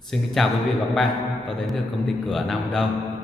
Xin kính chào quý vị và các bạn, tôi đến từ công ty cửa Nam Đông.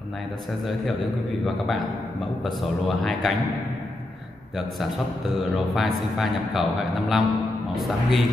Hôm nay tôi sẽ giới thiệu đến quý vị và các bạn mẫu cửa sổ lùa hai cánh được sản xuất từ Profile Sinfa nhập khẩu hệ 55 màu xám ghi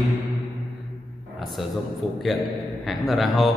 à, sử dụng phụ kiện hãng Draho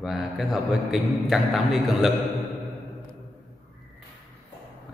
và kết hợp với kính trắng 8 ly cường lực.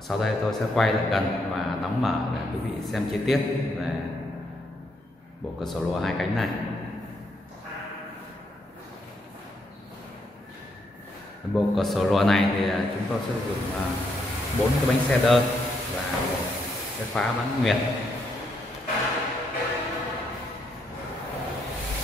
Sau đây tôi sẽ quay lại gần và đóng mở để quý vị xem chi tiết về bộ cửa sổ lùa hai cánh này. Bộ cửa sổ lùa này thì à, chúng tôi sẽ dùng à, bốn cái bánh xe đơn và một cái khóa mãn nguyệt.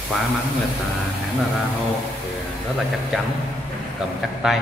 Khóa mãn nguyệt là hãng Raho thì rất là chắc chắn, cầm chắc tay,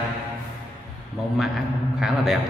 mẫu mã cũng khá là đẹp.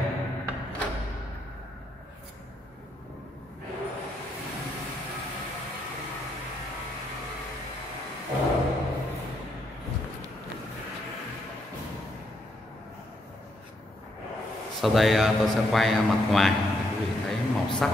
Sau đây à, tôi sẽ quay mặt ngoài để quý vị thấy màu sắc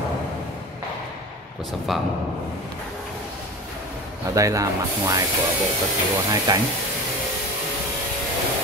của sản phẩm. Ở đây là mặt ngoài của bộ cật lùa hai cánh.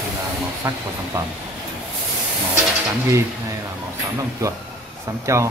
Đây là màu sắc của sản phẩm. Màu xám ghi hay là màu xám đồng chuột, xám cho.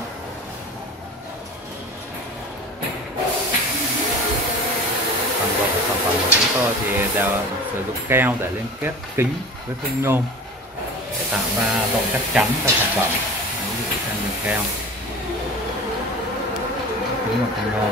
Toàn bộ sản phẩm của chúng tôi thì đều sử dụng keo để liên kết kính với khung nhôm để tạo ra độ chắc chắn cho sản phẩm. Ví dụ xem đường keo kính một thành ngô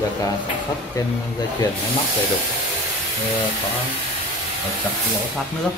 được sản xuất trên dây chuyền máy móc đầy đủ. Như có ở cặp lỗ thoát nước.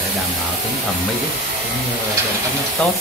Để đảm bảo tính thẩm mỹ cũng như độ thoát nước tốt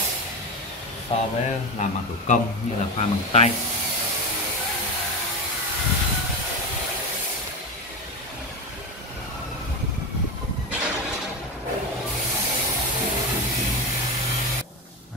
so với làm bằng thủ công như là pha bằng tay.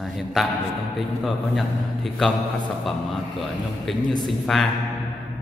À, hiện tại thì công ty chúng tôi có nhận thi công các sản phẩm à, cửa nhôm kính như sinh pha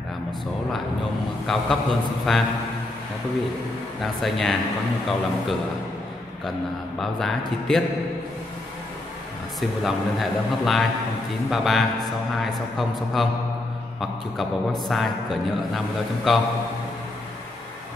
và một số loại nhôm cao cấp hơn sinh pha. Nếu quý vị đang xây nhà có nhu cầu làm cửa cần à, báo giá chi tiết à, xin vui lòng liên hệ đến hotline 0933 62 60 60 hoặc truy cập vào website cửa nhựa nam com.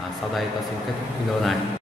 À, sau đây tôi xin kết thúc video này.